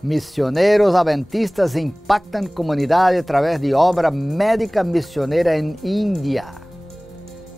Misioneros adventistas impactan comunidade através de obra médica missioneira em Índia.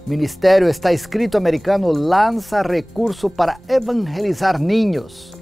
Ministério está escrito americano lança recurso para evangelizar niños.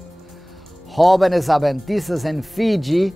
Jóvenes adventistas em Fiji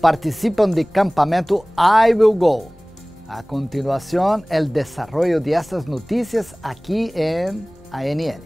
participam de campamento I Will Go. A continuação, o desenvolvimento de estas notícias aqui em ANN.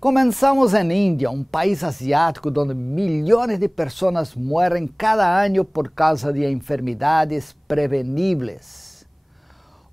Começamos em Índia, um país asiático onde milhões de pessoas morrem cada ano por causa de enfermidades preveníveis.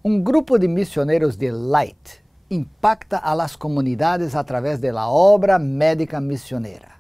Um grupo de missionários de Light impacta as comunidades através da obra médica missioneira.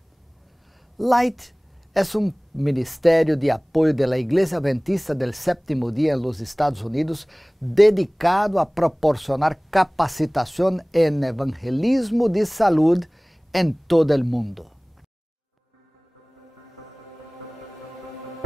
Light é um ministério de apoio da Igreja Adventista del Sétimo Dia nos Estados Unidos dedicado a proporcionar capacitação em evangelismo de saúde em todo o mundo.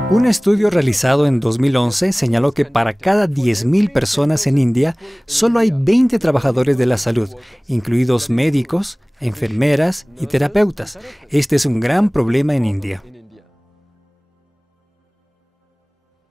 Un estudio realizado en 2011 señaló que para cada 10.000 personas en India, solo hay 20 trabajadores de la salud, incluidos médicos, enfermeras y terapeutas. Este es un gran problema en India.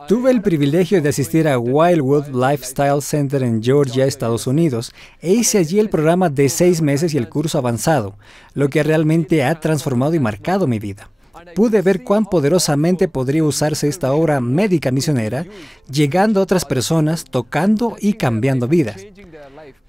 Tuve el privilegio de asistir a Wildwood Lifestyle Center en Georgia, Estados Unidos, e hice allí el programa de seis meses y el curso avanzado, lo que realmente ha transformado y marcado mi vida. Pude ver cuán poderosamente podría usarse esta obra médica misionera, llegando a otras personas, tocando y cambiando vidas.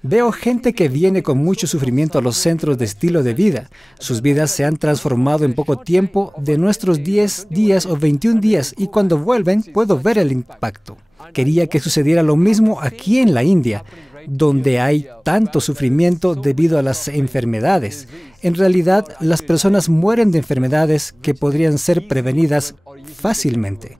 Veo gente que viene con mucho sufrimiento a los centros de estilo de vida. Sus vidas se han transformado en poco tiempo de nuestros 10 días o 21 días y cuando vuelven puedo ver el impacto. Quería que sucediera lo mismo aquí en la India, donde hay tanto sufrimiento debido a las enfermedades. En realidad, las personas mueren de enfermedades que podrían ser prevenidas fácilmente.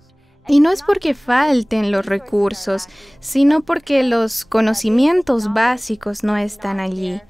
Y no es porque falten los recursos, sino porque los conocimientos básicos no están allí.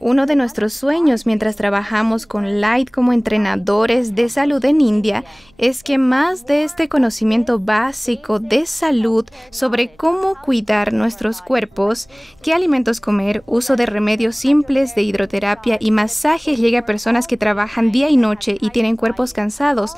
Uno de nuestros sueños mientras trabajamos con Light como entrenadores de salud en India es que más de este conocimiento básico de salud sobre cómo cuidar nuestros cuerpos, qué alimentos comer, uso de remedios simples de hidroterapia y masajes llegue a personas que trabajan día y noche y tienen cuerpos cansados,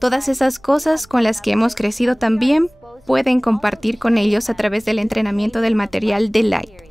Todas esas cosas con las que hemos crecido también pueden compartir con ellos a través del entrenamiento del material de Light.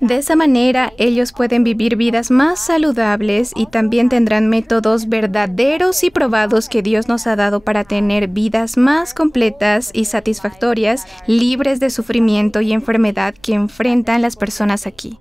De esa manera, ellos pueden vivir vidas más saludables y también tendrán métodos verdaderos y probados que Dios nos ha dado para tener vidas más completas y satisfactorias, libres de sufrimiento y enfermedad que enfrentan las personas aquí.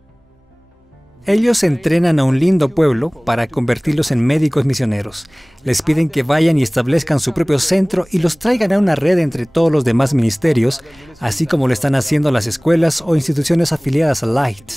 Ellos entrenan a un lindo pueblo para convertirlos en médicos misioneros. Les piden que vayan y establezcan su propio centro y los traigan a una red entre todos los demás ministerios, así como lo están haciendo las escuelas o instituciones afiliadas a Light.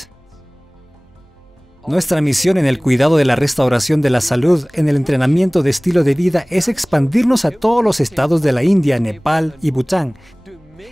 Nuestra misión en el cuidado de la restauración de la salud, en el entrenamiento de estilo de vida, es expandirnos a todos los estados de la India, Nepal y Bután.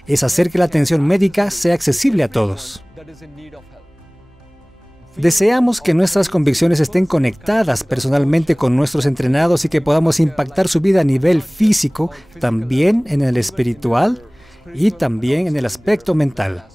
Es hacer que la atención médica sea accesible a todos. Deseamos que nuestras convicciones estén conectadas personalmente con nuestros entrenados y que podamos impactar su vida a nivel físico, también en el espiritual y también en el aspecto mental.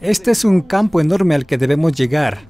Este es un campo enorme al que debemos llegar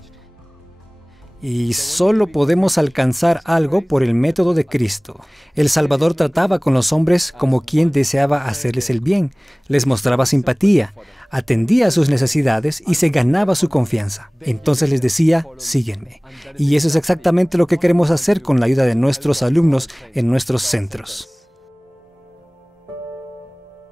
y solo podemos alcanzar algo por el método de Cristo. El Salvador trataba con los hombres como quien deseaba hacerles el bien, les mostraba simpatía, atendía a sus necesidades y se ganaba su confianza. Entonces les decía, síguenme. Y eso es exactamente lo que queremos hacer con la ayuda de nuestros alumnos en nuestros centros.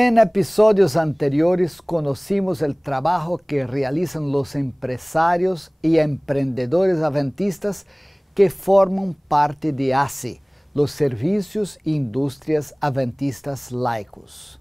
En episodios anteriores conocimos el trabajo que realizan los empresarios y emprendedores adventistas que forman parte de ACE, los Servicios e Indústrias Adventistas Laicos.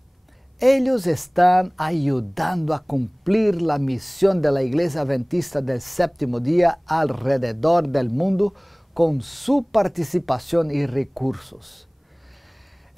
Ellos están ayudando a cumplir la misión de la Iglesia Adventista del Séptimo Día alrededor del mundo con su participación y recursos.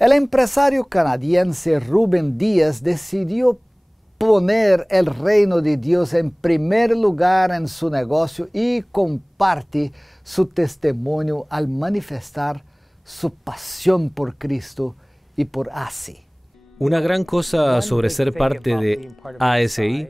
El empresario canadiense Rubén Díaz decidió poner el reino de Dios en primer lugar en su negocio y comparte su testimonio al manifestar su pasión por Cristo y por ASI. Una gran cosa sobre ser parte de ASI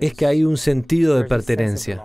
es que hay un sentido de pertenencia.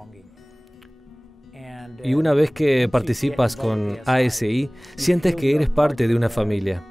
Y una vez que participas con ASI, sientes que eres parte de una familia.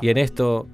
Y en esto,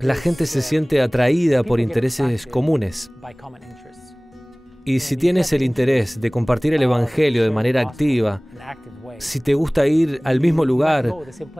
la gente se siente atraída por intereses comunes. Y si tienes el interés de compartir el Evangelio de manera activa, si te gusta ir al mismo lugar,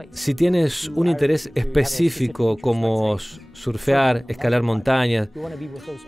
si tienes un interés específico como surfear, escalar montañas,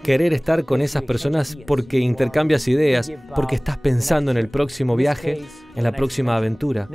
querer estar con esas personas porque intercambias ideas, porque estás pensando en el próximo viaje, en la próxima aventura.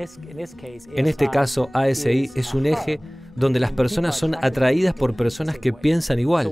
En este caso, ASI es un eje donde las personas son atraídas por personas que piensan igual.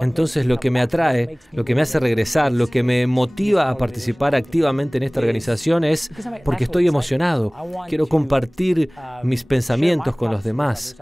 Entonces lo que me atrae, lo que me hace regresar, lo que me motiva a participar activamente en esta organización es porque estoy emocionado. Quiero compartir mis pensamientos con los demás.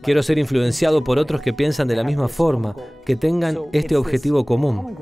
Quiero ser influenciado por otros que piensan de la misma forma, que tengan este objetivo común.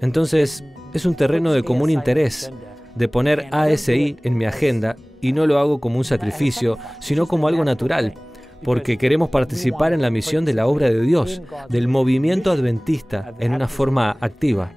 Entonces es un terreno de común interés de poner ASI en mi agenda y no lo hago como un sacrificio, sino como algo natural, porque queremos participar en la misión de la obra de Dios, del movimiento adventista, en una forma activa.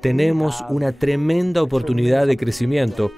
Tenemos una tremenda oportunidad de crecimiento.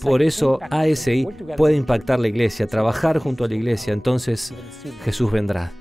Por eso ASI puede impactar la iglesia, trabajar junto a la iglesia. Entonces Jesús vendrá.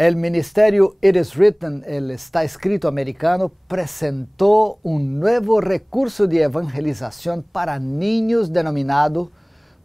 El ministerio It is Written, el está escrito americano, presentó un nuevo recurso de evangelización para niños denominado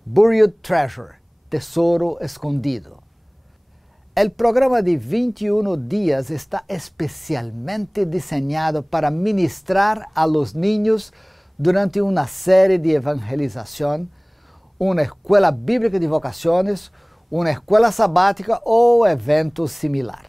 Buried Treasure, Tesoro Escondido. El programa de 21 días está especialmente diseñado para ministrar a los niños durante una serie de evangelización, una escuela bíblica de vocaciones, uma escola sabática ou evento similar.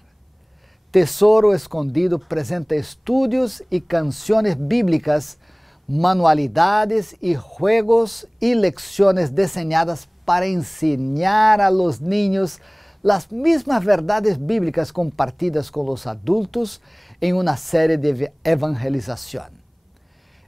Tesouro Escondido apresenta estudos e canções bíblicas, manualidades e juegos e lecciones desenhadas para ensinar a los niños las mismas verdades bíblicas compartidas com os adultos em uma série de evangelização.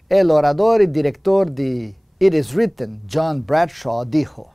El orador e diretor de It Is Written, John Bradshaw, dijo,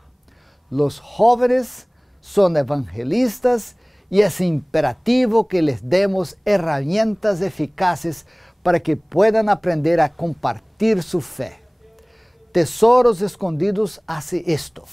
Los jóvenes son evangelistas y es imperativo que les demos herramientas eficaces para que puedan aprender a compartir su fe. Tesoros Escondidos hace esto.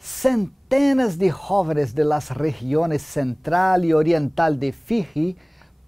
Centenas de jóvenes de las regiones central y oriental de Fiji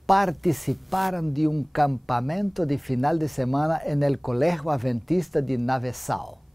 participaron de un campamento de final de semana en el Colegio Adventista de Navesao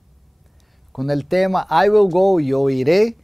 con el tema I will go, yo iré,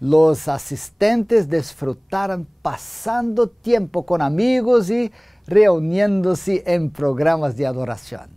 los asistentes disfrutaron pasando tiempo con amigos y reuniéndose en programas de adoración.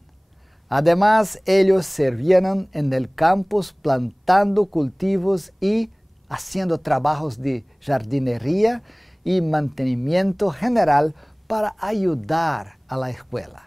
Además, ellos servían en el campus plantando cultivos y haciendo trabajos de jardinería y mantenimiento general para ayudar a la escuela.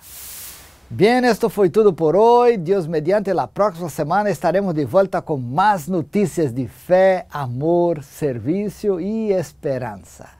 Bien, esto fue todo por hoy. Dios mediante la próxima semana estaremos de vuelta con más noticias de fe, amor, servicio y esperanza.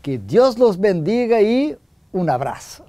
Que Dios los bendiga y un abrazo.